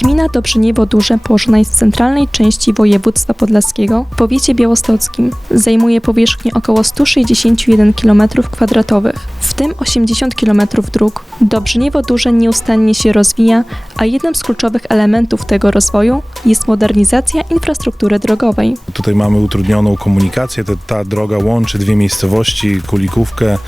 Gmina Dobrzyniewo Duże położona jest w centralnej części województwa podlaskiego w powiecie białostockim. Zajmuje powierzchnię około 161 km2, w tym 80 km dróg. Dobrzyniewo Duże nieustannie się rozwija, a jednym z kluczowych elementów tego rozwoju jest modernizacja infrastruktury drogowej. Tutaj mamy utrudnioną komunikację. Ta, droga łączy dwie miejscowości, Kulikówkę,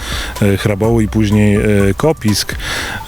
e, Chraboły i później e, Kopisk,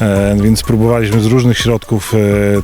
e, więc próbowaliśmy z różnych środków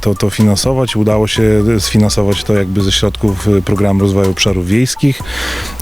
to, to finansować. Udało się sfinansować to jakby ze środków Programu Rozwoju Obszarów Wiejskich.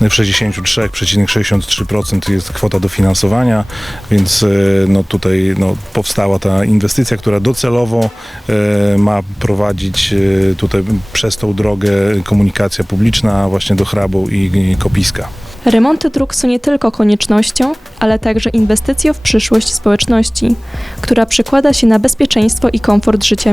W 63,63% jest kwota dofinansowania, więc e, no tutaj no, powstała ta inwestycja, która docelowo e, ma prowadzić e, tutaj przez tą drogę komunikacja publiczna właśnie do Hrabą i, i Kopiska. Remonty dróg są nie tylko koniecznością, ale także inwestycją w przyszłość społeczności, która przekłada się na bezpieczeństwo i komfort życia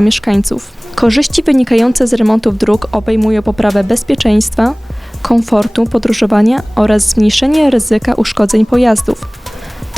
mieszkańców. Korzyści wynikające z remontów dróg obejmują poprawę bezpieczeństwa, komfortu podróżowania oraz zmniejszenie ryzyka uszkodzeń pojazdów.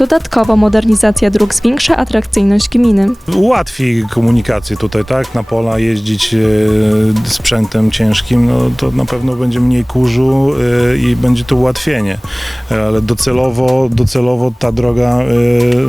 Dodatkowo modernizacja dróg zwiększa atrakcyjność gminy. Ułatwi komunikację tutaj, tak? Na pola jeździć e, sprzętem ciężkim, no to na pewno będzie mniej kurzu e, i będzie to ułatwienie. Ale docelowo, docelowo ta droga e,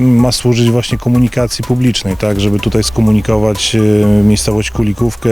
ma służyć właśnie komunikacji publicznej, tak? Żeby tutaj skomunikować e, miejscowość Kulikówkę,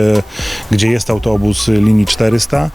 gdzie jest autobus linii 400 e,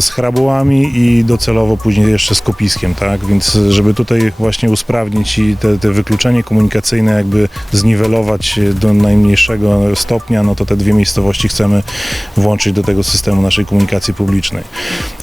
z Hrabułami i docelowo później jeszcze z Kopiskiem, tak? Więc żeby tutaj właśnie usprawnić i te, te wykluczenie komunikacyjne jakby zniwelować do najmniejszego stopnia, no to te dwie miejscowości chcemy włączyć do tego systemu naszej komunikacji publicznej.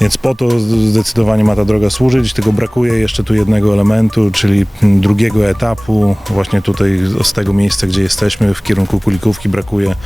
Więc po to zdecydowanie ma ta droga służyć, tylko brakuje jeszcze tu jednego elementu, czyli drugiego etapu. Właśnie tutaj z tego miejsca, gdzie jesteśmy, w kierunku Kulikówki brakuje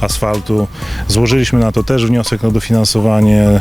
asfaltu. Złożyliśmy na to też wniosek na dofinansowanie. E,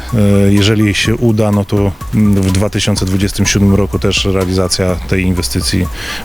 Jeżeli się uda, no to w 2027 roku też realizacja tej inwestycji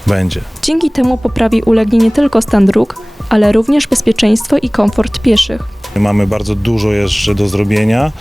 będzie. Dzięki temu poprawi ulegnie nie tylko stan dróg, ale również bezpieczeństwo i komfort pieszych. Mamy bardzo dużo jeszcze do zrobienia.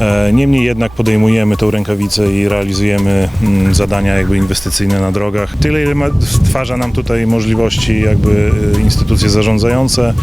E, Niemniej jednak podejmujemy tą rękawicę i realizujemy mm, zadania jakby inwestycyjne na drogach. Tyle, ile stwarza nam tutaj możliwości jakby e, instytucje zarządzające.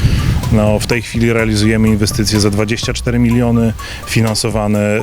No, w tej chwili realizujemy inwestycje za 24 miliony finansowane e,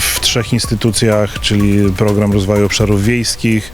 w trzech instytucjach, czyli Program Rozwoju Obszarów Wiejskich,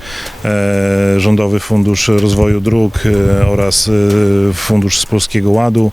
Rządowy Fundusz Rozwoju Dróg oraz Fundusz z Polskiego Ładu,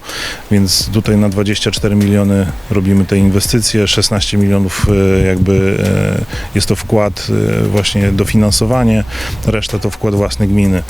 więc tutaj na 24 miliony robimy te inwestycje, 16 milionów e, jakby e, jest to wkład e, właśnie dofinansowanie, reszta to wkład własny gminy.